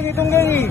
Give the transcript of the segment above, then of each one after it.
tunggangi-tunggangi.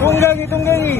Tunggangi-tunggangi.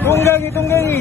Tunggangi-tunggangi.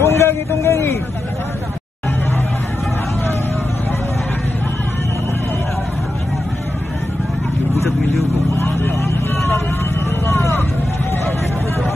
Tunggangi, tunggangi.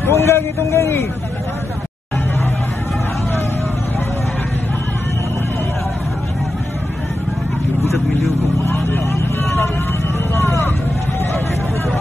Tunggangi, tunggangi.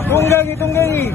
Tunggangi, tunggangi.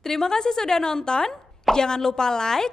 Terima kasih sudah nonton. Jangan lupa like,